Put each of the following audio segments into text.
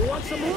You want some more?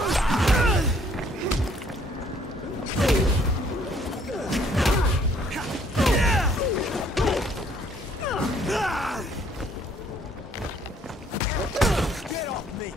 Get off me!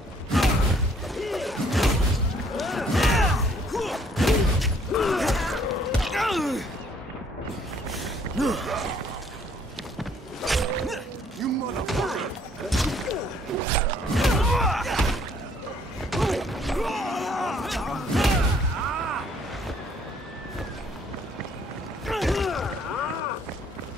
You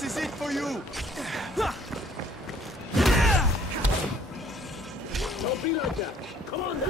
This is it for you! Don't be like that. Come on now.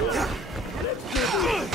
Let's do this.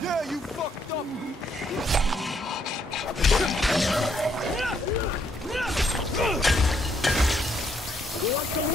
Yeah, you fucked up! You want some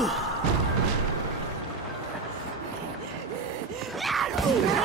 more? Oh,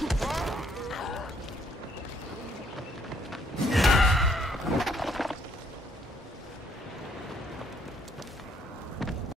Huh?